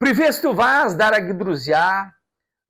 Privestu vas darag druzhá,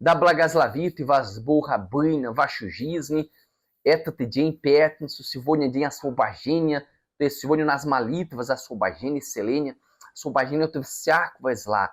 da blagaslavita e vas borra baina, vachugisne, eta tedien petin, susivônia dien se vônia nas malitvas, asfobagênia e selênia, asfobagênia otriciaco vas lá.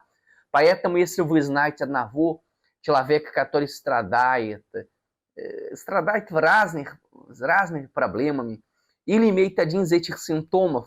Paetam esse te eh, adnavô, tlaveca católica estradaieta, estradait vrasner, vrasner problema-me, ilimei tadin zetir sintoma,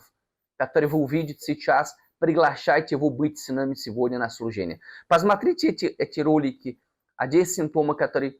católica volvide de sitias, или имеет один из этих симптомов, которые вы увидите сейчас, приглашайте его быть с нами сегодня на служение. Посмотрите эти, эти ролики о 10 симптомах, которые,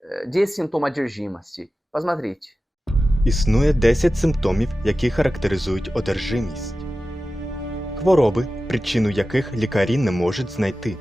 э, 10 симптомов одержимости. Посмотрите. Існує 10 симптомів, які характеризують одержимість. Хвороби, причину яких лікарі не можуть знайти.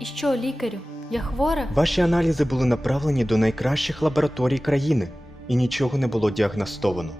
І що, лікарю? Я хвора? Ваші аналізи були направлені до найкращих лабораторій країни, і нічого не було діагностовано.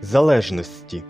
Залежності.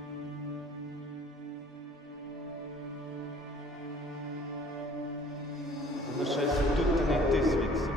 Лишайся тут та не йти звідси.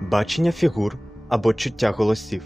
Бачення фігур або чуття голосів.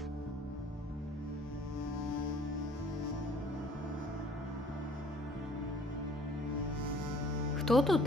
Хто тут?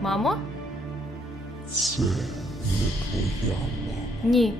Мамо? Це не твоя мама. Ні.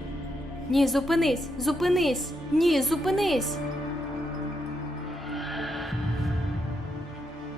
Ні, зупинись, зупинись. Ні, зупинись.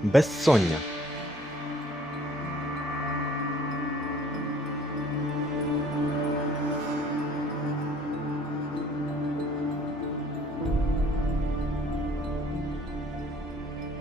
Безсоння.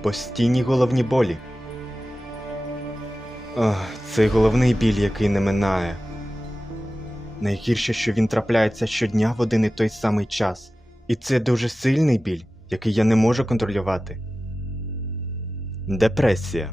Постійні головні болі. Ах, цей головний біль, який не минає. Найгірше, що він трапляється щодня в один і той самий час. І це дуже сильний біль, який я не можу контролювати. Депресія.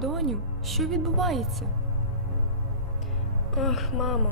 Доню, що відбувається? Ах, мамо.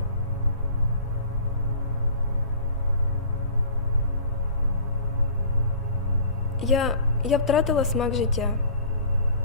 Я. я втратила смак життя.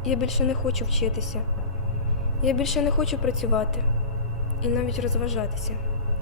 Я більше не хочу вчитися. Я більше не хочу працювати і навіть розважатися.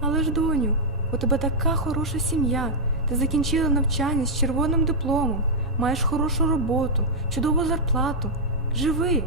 Але ж, доню, у тебе така хороша сім'я. Ти закінчила навчання з червоним дипломом, маєш хорошу роботу, чудову зарплату. Живи.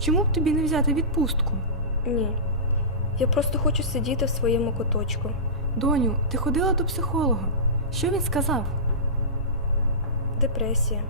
Чому б тобі не взяти відпустку? Ні. Я просто хочу сидіти в своєму куточку. Доню, ти ходила до психолога. Що він сказав? Депресія.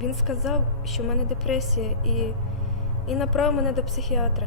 Він сказав, що в мене депресія і. і направив мене до психіатра.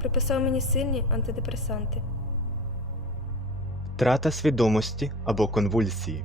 Приписав мені сильні антидепресанти. Втрата свідомості або конвульсії.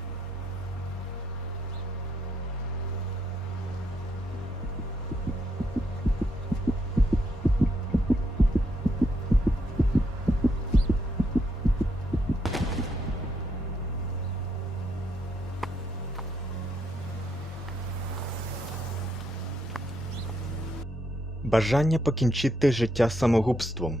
Бажання покінчити життя самогубством.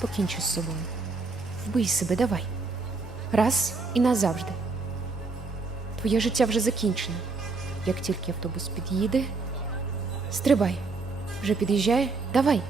Покінчу з собою. Вбий себе, давай. Раз і назавжди. Твоє життя вже закінчено. Як тільки автобус під'їде, стрибай. Вже під'їжджає? Давай.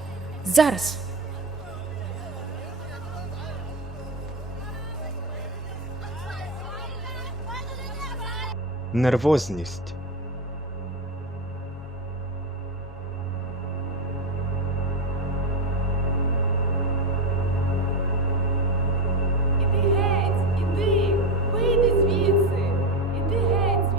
Зараз. Нервозність.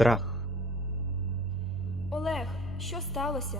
Страх. Олег, що сталося?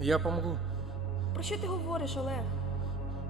Я помру. Про що ти говориш, Олег?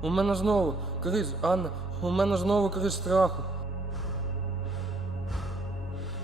У мене знову криз, Анна, у мене знову криз страху.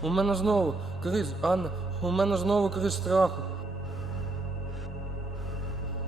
У мене знову криз, Анна, у мене знову криз страху.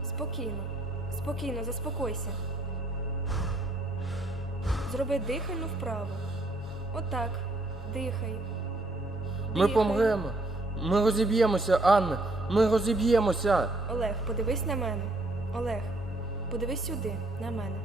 Спокійно, спокійно, заспокойся. Зроби дихальну вправу. Отак. Дихай. Ми помремо. Ми розіб'ємося, Анна. Ми розіб'ємося. Олег, подивись на мене. Олег, подивись сюди, на мене.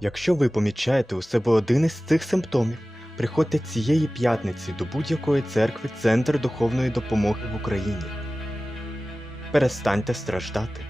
Якщо ви помічаєте у себе один із цих симптомів, приходьте цієї п'ятниці до будь-якої церкви Центр духовної допомоги в Україні. Перестаньте страждати.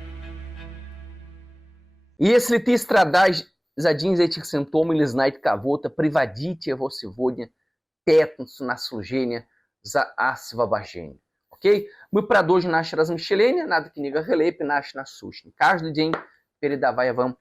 Если ты страдаешь за один из этих симптомов или знает кого-то, приводите его сегодня в пятницу на служение за освобождение. Окей? Мы продолжим наше размышление над книгой Хелепи, наш насущный. Каждый день передавая вам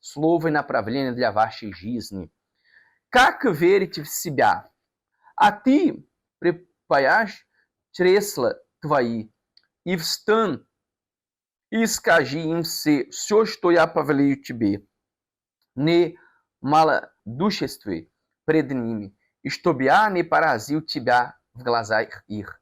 слово и направление для вашей жизни. Как верите в себя? А ты припаяешь чресла твои и встань и скажи им все, все, что я повелею тебе. Не малодушествуй пред ними, и чтобы я не поразил тебя в глазах их.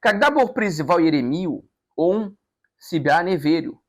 Когда Бог призывал Еремию, он себя не верил.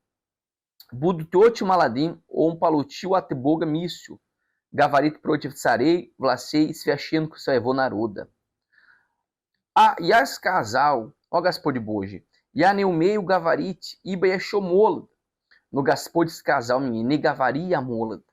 Будут очень молодым, он получил от Бога миссию, говорит против царей, властей и священников своего народа. А я сказал, о Господь Божий, я не умею говорить, ибо я еще молод. Но Господь сказал мне, не говори я молод,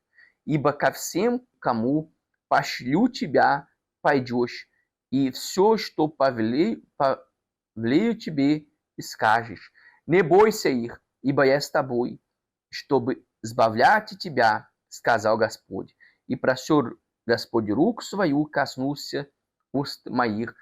Ибо ко всем, кому пошлю тебя, пойдешь, и все, что повелею, повелею тебе, скажешь. Не бойся их, ибо я с тобой, чтобы избавлять тебя, сказал Господь. И просер Господь руку свою, коснулся уст моих,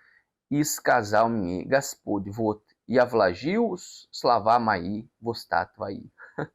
и сказал мне, Господь, вот, я вложил слова мои в уста твои.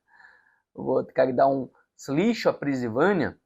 Вот, когда он слышал призывание,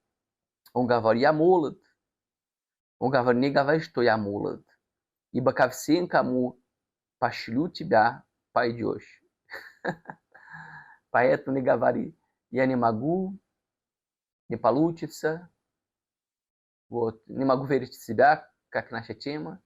он говорит, я молод. Он говорит, не говори, что я молод, ибо ко всем, кому пошлю тебя, пойдешь. Поэтому не говори, я не могу, не получится, вот, не могу верить в себя, как наша тема,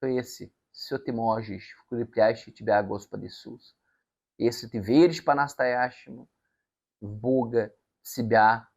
то если все ты можешь, вкрепляющий тебя, Господи Иисус. Если ты веришь по-настоящему в Бога, в себя,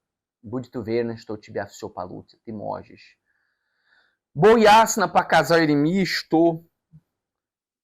будь уверен, что у тебя все получится, ты можешь. Бог ясно показал Иеремии, что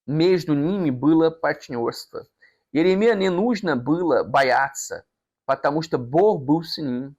между ними было партнерство. Иеремия не нужно было бояться, потому что Бог был с ним.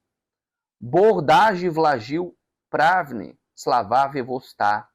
Бог даже вложил правные слова в его уста.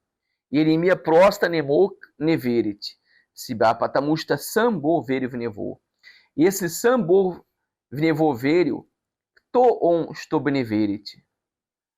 Иеремия просто не мог не верить в себя, потому что сам Бог верил в него. Если сам Бог в него верил, кто он, чтобы не верить?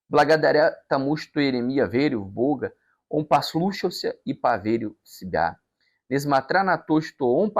Благодаря тому, что Иеремия верил в Бога, он послушался и поверил в себя. Несмотря на то, что он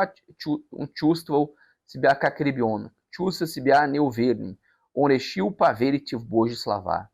чувствовал себя как ребенок, чувствовал себя неуверенным, он решил поверить в Божьи слова.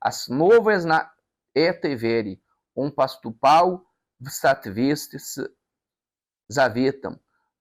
Основываясь на этой вере, он поступал в соответствии с заветом,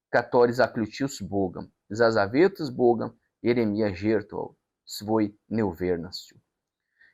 который заключил с Богом. За завет с Богом Иеремия жертвовал свой неуверенностью.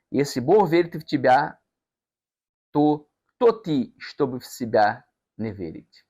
Если Бог верит в тебя, то кто ты, чтобы в себя не верить?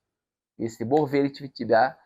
Если Бог верит в тебя,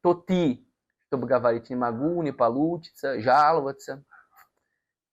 то ты, чтобы говорить не могу, не получится, жаловаться.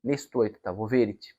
Не стоит того верить,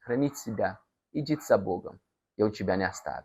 хранить себя, идите за Богом, и Он тебя не оставит.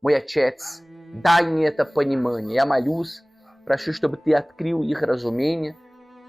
Мой Отец, дай мне это понимание. Я молюсь, прошу, чтобы Ты открыл их разумение,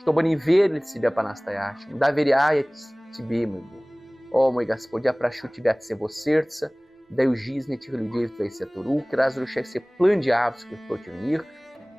чтобы они верили в Тебя по-настоящему, доверяя Тебе, мой Бог. О, мой Господь, я прошу Тебя от всего сердца, дай жизнь этих людей в Твои святые руки, разрушай все план дьявольский против них,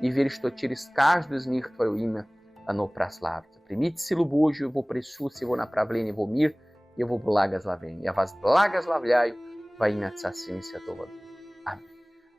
и верь, что через каждую из них Твое имя, оно прославится. Примите силу Божию, Его присутствие, Его направление, Его мир, Его благословение. Я вас благословляю во имя Отца, Сына и Святого Духа. Аминь.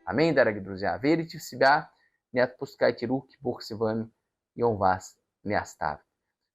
Аминь, дорогие друзья. Верите в себя, не отпускайте руки, Бог с вами, и Он вас neastavi.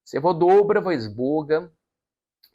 Se vodobra, vozboga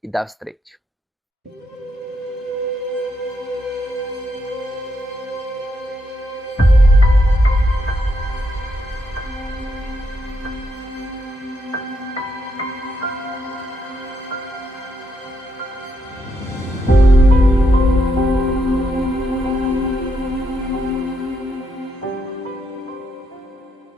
e Davstret.